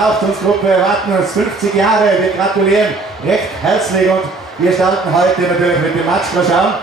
Brauchtumsgruppe erwarten uns 50 Jahre. Wir gratulieren recht herzlich und wir starten heute natürlich mit dem Match. Mal schauen.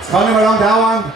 Es kann nicht mehr lang dauern.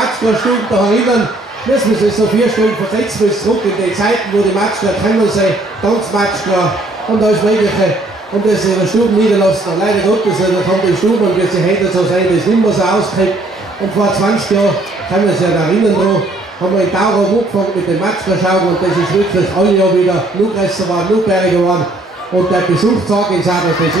Unserer Matschka-Stunde da erinnern, müssen wir so vier Stunden versetzen bis zurück in die Zeiten, wo die Matschka kennen sie, Tanzmatschka und alles Mögliche. Und das ihre Stuben niederlassen. Leider Gottes, da kommt die Stuben und sie hätten so sein, das nicht mehr so ausgekriegt. Und vor 20 Jahren, können wir sich erinnern, noch, haben wir in Tauro angefangen mit dem Matschka-Schauen und das ist wirklich alle Jahr wieder nur größer geworden, nur berger geworden. Und der Besuch sagt uns auch, dass das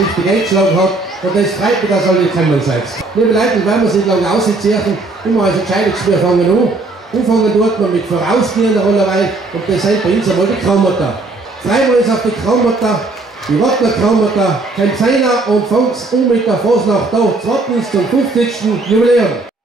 richtig eingeschlagen hat. Und das freut mich, dass alle gekommen seid. Liebe Leute, wenn wir nicht lange ausziehen, immer als Entscheidungsspiel fangen an. Anfangen dort mal mit vorausgehender Rollerei und das sind bei uns einmal die. Freuen wir uns auf die Kramotter, die Wattner Kramotter, kommt einer und fängt um mit der Fasnacht da, zweitens zum 50. Jubiläum.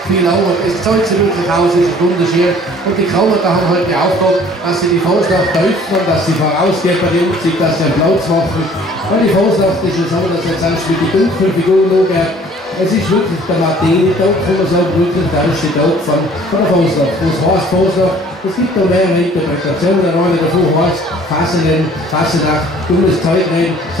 Viel Arbeit. Es zahlt sich wirklich aus, es ist wunderschön. Und die Kamera haben halt die Aufgabe, dass sie die Fasnacht öffnen, dass sie Vorausgeberin sind, dass sie einen Platz machen. Weil die Fasnacht ist ja so, dass jetzt selbst mit den dunklen Figuren angeht. Es ist wirklich der Martini-Tag, kann man sagen, wirklich der erste Tag von, der Fasnacht. Was heißt Fasnacht? Es gibt da mehrere Interpretationen. Eine davon heißt Fassenen, Fassenacht, dummes Zeug reden. Das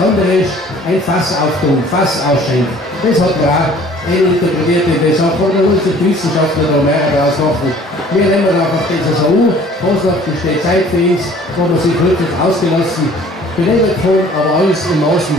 andere ist ein Fass auftun, Fass ausschenken. Das hat man auch interpretiert in die Sache und unsere Wissenschaftler da mehr daraus machen. Wir nehmen einfach das so an, Fasnacht besteht Zeit für uns, wo man sich wirklich ausgelassen kann, aber alles im Maßen.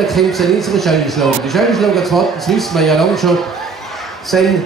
Es reinkommt, sind unsere Schellenschlager. Die Schellenschlager zweitens wissen wir ja lange schon, sind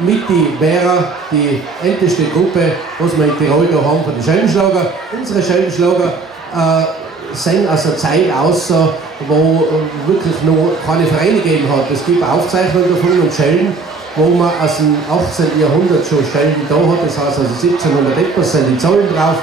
mit die Vera die älteste Gruppe, was wir in Tirol da haben von den Schellenschlager. Unsere Schellenschlager äh, sind aus einer Zeit außer, wo wirklich noch keine Vereine gegeben hat. Es gibt Aufzeichnungen davon und Schellen, wo man aus dem 18. Jahrhundert schon Stellen da hat, das heißt also 1700 etwas sind die Zahlen drauf.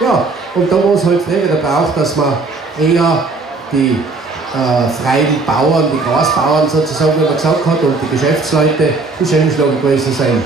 Ja, und da war es halt früher braucht, dass man eher die äh, freien Bauern, die Grasbauern sozusagen, wie man gesagt hat, und die Geschäftsleute die Schellenschlagen gewesen sind.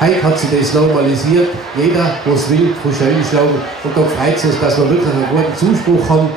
Heute hat sich das normalisiert, jeder, was will, kann Schellenschlagen. Und da freut es uns, dass wir wirklich einen guten Zuspruch haben.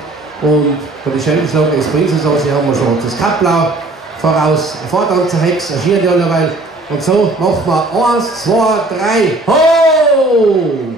Und bei den Schellenschlagen ist Prinzensausi haben wir schon das Kaplau, voraus, Vortanzerhex, erschienen ja allerweil. Und so macht man eins, zwei, drei, ho!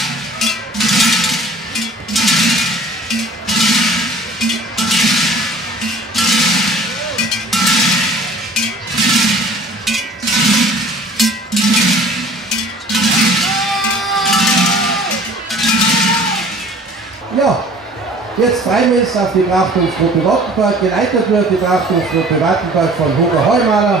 Betrachtungsgruppe Wattenberg. Geleitet wird die Betrachtungsgruppe Wattenberg von Hugo Heumaler.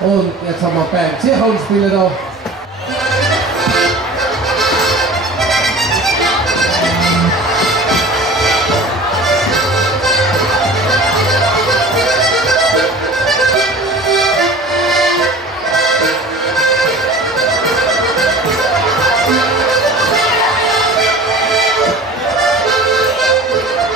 Und jetzt haben wir beim Zierhornspieler da.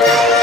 Die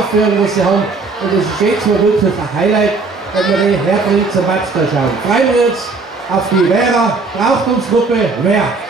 Aufführungen, die sie haben. Und es ist jetzt mal wirklich ein Highlight, wenn wir die herbringen zum Match da schauen. Freuen wir uns auf die Vera Brauchtumsgruppe Wer.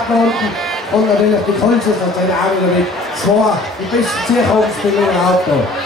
Schuchplatte unten. Und natürlich die Kolzers hat seine Arme damit. Zwei, die besten Zierhoffs im Auto. Applaus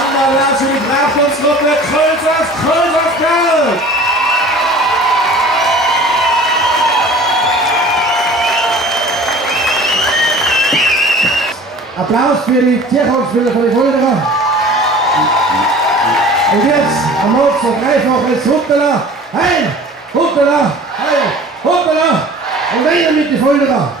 Holz noch dreifach jetzt Huttela, heil, Huttela, heil, Huttela und weiter mit den Fulderer.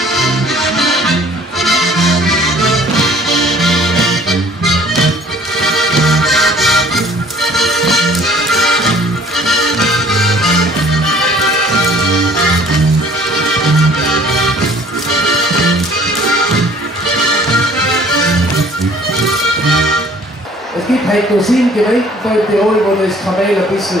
Gemeinden da in Tirol, wo das Kamel ein bisschen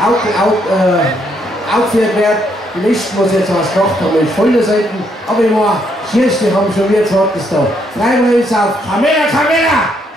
auf, auf, äh, aufgeführt wird. Die Listen, was jetzt was gemacht haben, ist voll der Seiten. Aber ich meine, Schierste haben schon wieder zweites da. Uns auf Kamera, Kamera!